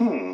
Hmm.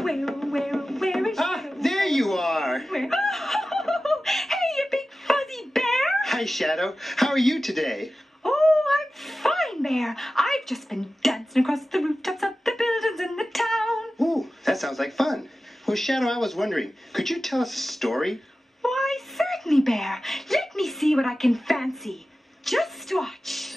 Where, where, where is Ah, Shadow? there you are. Where? Oh, hey, you big fuzzy bear! Hi, Shadow. How are you today? Oh, I'm fine, Bear. I've just been dancing across the rooftops of the buildings in the town. Ooh, that sounds like fun. Well, Shadow, I was wondering, could you tell us a story? Why, certainly, Bear. Let me see what I can fancy. Just watch.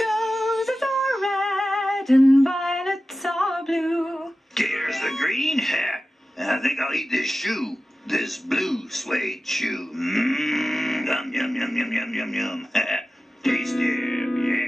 Roses are red and violets green hat. I think I'll eat this shoe. This blue suede shoe. Mmm. Yum, yum, yum, yum, yum, yum, yum. Tasty. Yeah.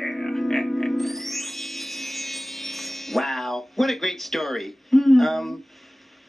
Wow, what a great story. Hmm. Um,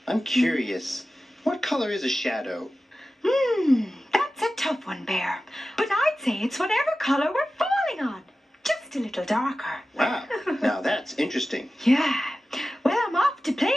I'm curious. What color is a shadow? Hmm, that's a tough one, Bear. But I'd say it's whatever color we're falling on. Just a little darker. Wow, now that's interesting. Yeah. Well, I'm off to play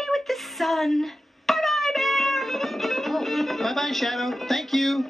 sun. Bye-bye, Bear. Oh, bye bye, Shadow. Thank you.